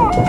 Oh!